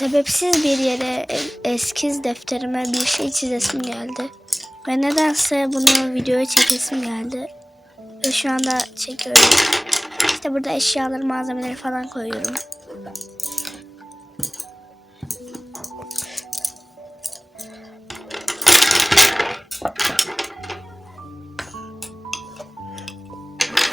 Sebepsiz bir yere e- eskiz defterime bir şey çizesim geldi. Ve nedense bunu videoya çekesim geldi. Ve şu anda çekiyorum. İşte burada eşyaları, malzemeleri falan koyuyorum.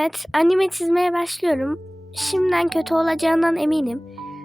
Evet, anime çizmeye başlıyorum. Şimdiden kötü olacağından eminim.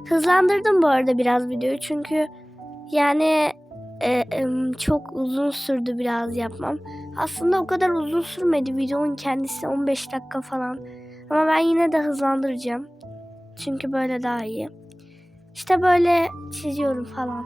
Hızlandırdım bu arada biraz videoyu çünkü yani e, çok uzun sürdü biraz yapmam. Aslında o kadar uzun sürmedi videonun kendisi 15 dakika falan. Ama ben yine de hızlandıracağım. Çünkü böyle daha iyi. İşte böyle çiziyorum falan.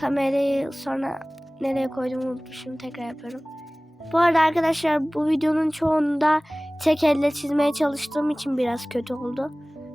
Kamerayı sonra nereye koydum unutmuşum tekrar yapıyorum. Bu arada arkadaşlar bu videonun çoğunda tek elle çizmeye çalıştığım için biraz kötü oldu.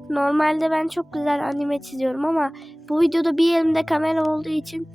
Normalde ben çok güzel anime çiziyorum ama bu videoda bir elimde kamera olduğu için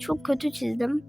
çok kötü çizdim.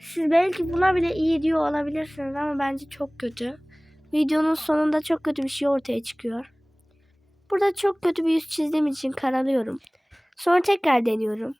Siz belki buna bile iyi diyor olabilirsiniz ama bence çok kötü. Videonun sonunda çok kötü bir şey ortaya çıkıyor. Burada çok kötü bir yüz çizdiğim için karalıyorum. Sonra tekrar deniyorum.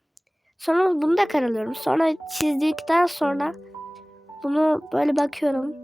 Sonra bunu da karalıyorum. Sonra çizdikten sonra bunu böyle bakıyorum.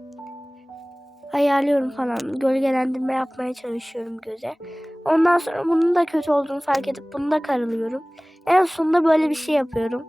Ayarlıyorum falan. Gölgelendirme yapmaya çalışıyorum göze. Ondan sonra bunun da kötü olduğunu fark edip bunu da karalıyorum. En sonunda böyle bir şey yapıyorum.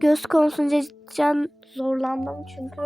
Göz konusunda can zorlandım çünkü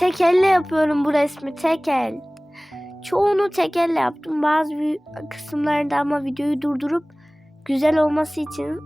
tek elle yapıyorum bu resmi tek el. Çoğunu tek elle yaptım. Bazı kısımlarda ama videoyu durdurup güzel olması için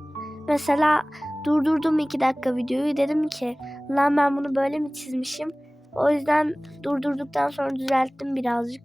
mesela durdurdum iki dakika videoyu dedim ki lan ben bunu böyle mi çizmişim? O yüzden durdurduktan sonra düzelttim birazcık.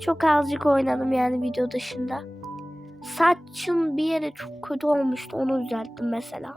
Çok azıcık oynadım yani video dışında. Saçım bir yere çok kötü olmuştu onu düzelttim mesela.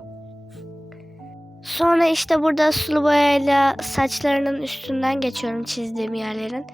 Sonra işte burada sulu boyayla saçlarının üstünden geçiyorum çizdiğim yerlerin.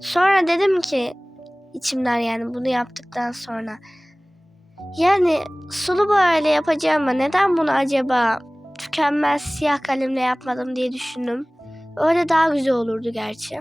Sonra dedim ki içimden yani bunu yaptıktan sonra yani sulu boyayla yapacağım ama neden bunu acaba tükenmez siyah kalemle yapmadım diye düşündüm. Öyle daha güzel olurdu gerçi.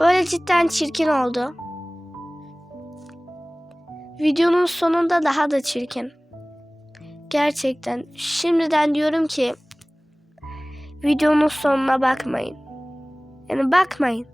Böyle cidden çirkin oldu. Videonun sonunda daha da çirkin. Gerçekten şimdiden diyorum ki videonun sonuna bakmayın. Yani bakmayın.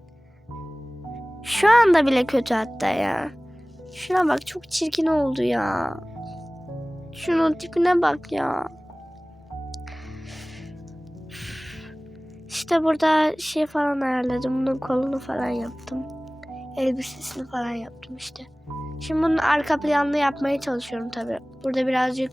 Şu anda bile kötü hatta ya. Şuna bak çok çirkin oldu ya. Şunun tipine bak ya. İşte burada şey falan ayarladım. Bunun kolunu falan yaptım. Elbisesini falan yaptım işte. Şimdi bunun arka planını yapmaya çalışıyorum tabi. Burada birazcık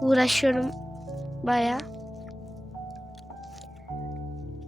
uğraşıyorum baya.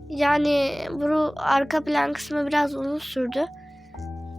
Yani bu arka plan kısmı biraz uzun sürdü.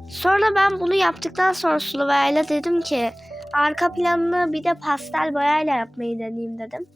Sonra ben bunu yaptıktan sonra sulu dedim ki arka planını bir de pastel boyayla yapmayı deneyeyim dedim.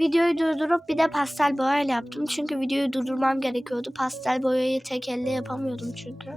Videoyu durdurup bir de pastel boyayla yaptım. Çünkü videoyu durdurmam gerekiyordu. Pastel boyayı tek elle yapamıyordum çünkü.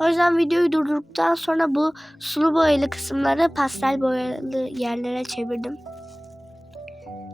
O yüzden videoyu durdurduktan sonra bu sulu boyalı kısımları pastel boyalı yerlere çevirdim.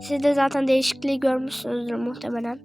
Siz de zaten değişikliği görmüşsünüzdür muhtemelen.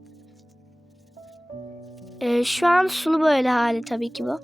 Ee, şu an sulu boyalı hali tabii ki bu.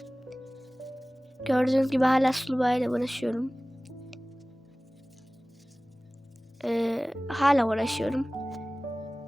Gördüğünüz gibi hala sulu boyayla uğraşıyorum. Ee, hala uğraşıyorum.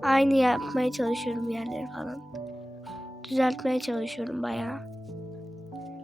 Aynı yapmaya çalışıyorum yerleri falan. Düzeltmeye çalışıyorum bayağı.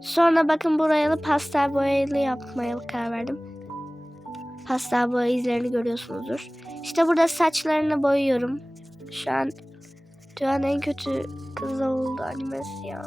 Sonra bakın buraya da pastel boyalı yapmaya karar verdim. Pastel boya izlerini görüyorsunuzdur. İşte burada saçlarını boyuyorum. Şu an dünyanın en kötü kızı oldu animesi ya.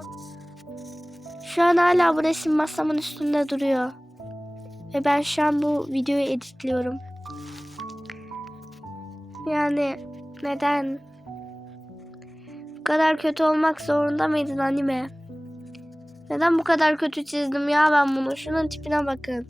Şu an hala bu resim masamın üstünde duruyor. Ve ben şu an bu videoyu editliyorum. Yani neden? Bu kadar kötü olmak zorunda mıydın anime? Neden bu kadar kötü çizdim ya ben bunu? Şunun tipine bakın.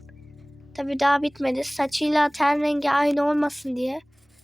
Tabii daha bitmedi. Saçıyla ten rengi aynı olmasın diye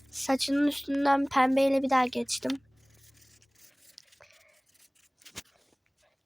saçının üstünden pembeyle bir daha geçtim.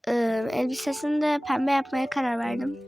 Ee, elbisesini de pembe yapmaya karar verdim.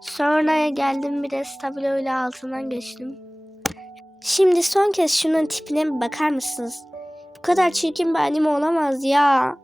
Sonra geldim bir de stabilo ile altından geçtim. Şimdi son kez şunun tipine bir bakar mısınız? Bu kadar çirkin bir anime olamaz ya.